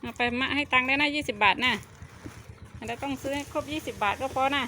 เอาไปมะให้ตังค์ได้นะยี่สิบบาทนะเราต้องซื้อให้ครบยี่สิบบาทก็พอนะ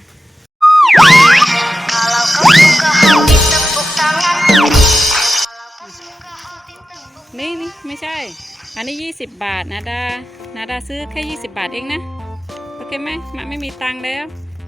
นี่นี่ไม่ใช่ อันนี้ยี่สิบบาทนาดานาดาซื้อแค่ยี่สิบบาทเองนะโอเคไหมมะไม่มีตังค์แล้ว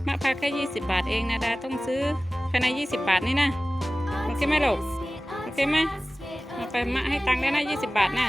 มะพาแค่ยี่สิบบาทเองนาดาต้องซื้อภายในยี่สิบบาทนี่นะโอเคไหมลูกโอเคไหมเอาไปมะให้ตังค์ได้นะยี่สิบบาทนะ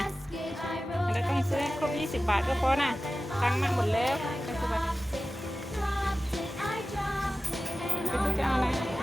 ซื้อให้ครบยี่สิบบาทก็พอนะตังค์มะหมดแล้วยี่สิบาทไปดูจะเอาอะไร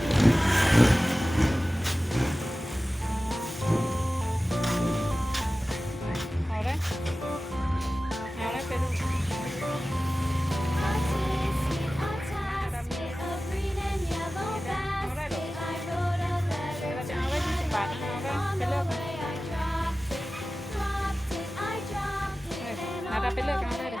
ไปเลือกเอาได้เลย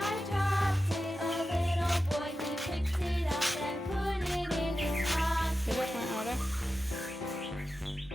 ไปเลือกมาเอาเลย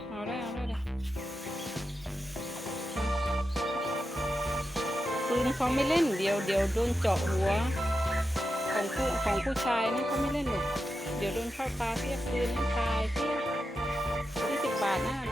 เอาเลยเอาเลยเลยปืนเขาไม่เล่นเดี๋ยวเดี๋ยวโดนเจาะหัว ของผู้ของผู้ชายนะเขาไม่เล่นหรอกเดี๋ยวโดนเข้าตาเทียบปืนตายเทียบยี่สิบบาทนะ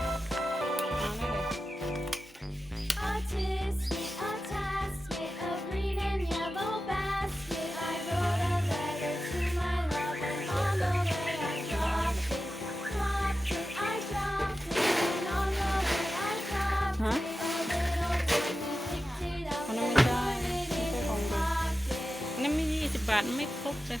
บบาทไม่ครบเลย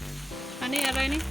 อันนี้อะไรนี่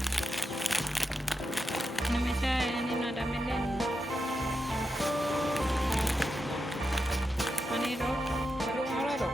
อันนั้นไม่ใช่ อันนี้นาดาไม่เล่น อันนี้รกไม่รู้เอาอะไรหรอก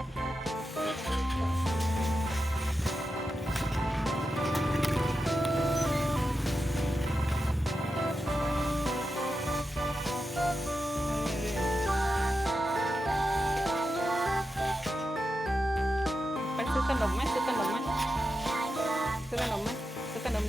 ไปซื้อขนมไหมซื้อข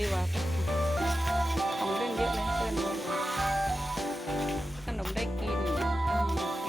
ดีกว่าของเล่นเยอะเลยซื้อนขนมได้กินโอเค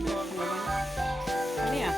เลือกขนมอันนี้อะ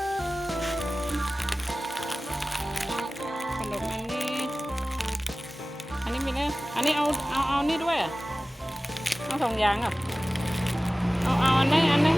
ขนมอันนี้อันนี้มีเนี่อันนี้เอาเอาเอานี่ด้วยอะเอาสองอย่างอะเอาเอาอันไหนี้อันไหนี้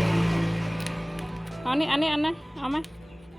เอานี่อันนี้อันไหนี้เอาไหม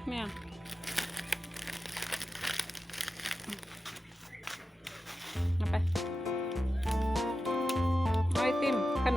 ไม่อาเอา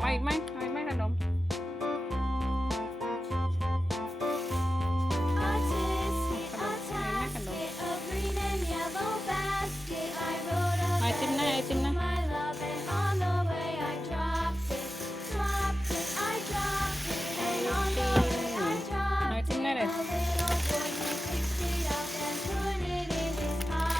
ไหมเอาอีกไหม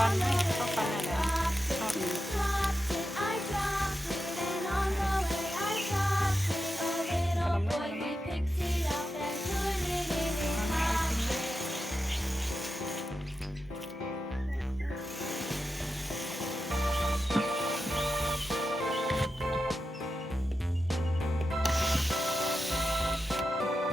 อัน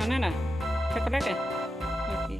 อานั่นน่ะช็อกโกแลตเหรอโอเค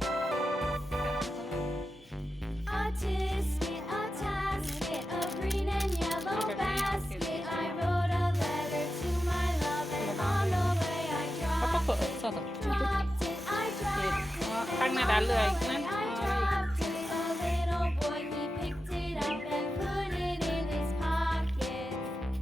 A tisket, a tasket, a green and yellow Okay, okay, basket. okay. I wrote a letter to my love, and on the way I เขาก็ dropped เปิดสด dropped it, I เจ็ด dropped อ๋อ it, ตั้ง and หน้า on ด่าน the เลย way นั่น I เอาอะไร dropped it. A little boy he picked it up and put it in his pocket.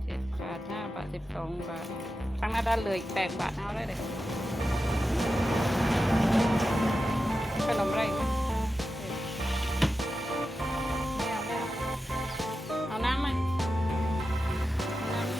เจ็ดบาทห้าบาทสิบสองบาทตั้งหน้าด่านเลยแปดบาทเอาได้เลย ขนมอะไรไหมไม่เอาไม่เอาเอาน้ำมาเอาน้ำ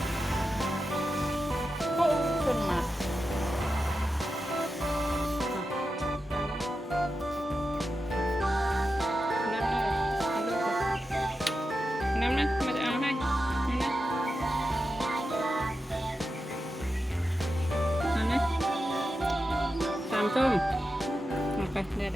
โอ้ขึ้นมาน้ำน้ำน้ำน้ำมา ยวเดี๋ยว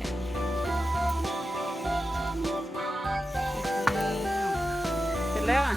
เสร็จแล้วอะ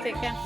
เสร็จยัง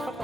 เข้าไป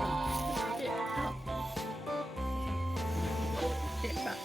เจ็ดบาท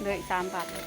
เหลยสามบาทเลย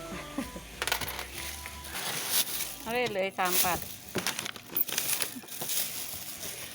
เอาเลยเหลยสามบาท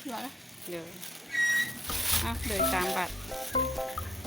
เหลือเดี๋ยวเอาเหลยสามบาทมาฮะมาตังอุ้ยเหลยสามบาท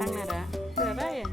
ทั้งนั้นละเหลือได้อะ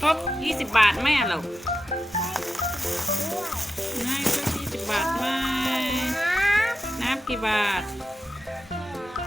ครบยี่สิบบาทไหมอะเราง่ายครบยี่สิบบาทไหมน้ำกี่บาท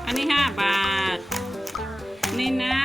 อันนี้ห้าบาทนี่น้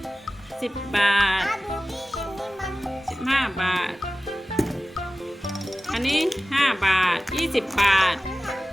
ำสิบบาทอะดูดินี่มันสิบห้าบาท อันนี้ห้าบาทยี่สิบบาท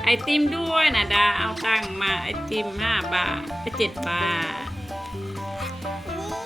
ไอติมด้วยนะดาเอาตังค์มาไอติมห้าบาทไปเจ็ดบาท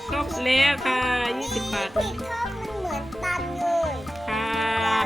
ครบแล้วค่ะยี่สิบบาทสีทองมันเหมือนตันเลยค่ะ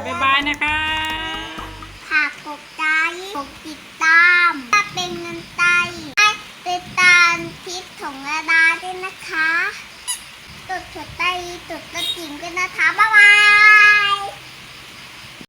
บ๊ายบายนะคะหากกดใจกดติดตาม ถ้าเป็นเงินไตให้ติดตามคลิปของระดาด้วยนะคะตุดถั่วไตตุดตะจิ๋มกันนะคะบ๊ายบาย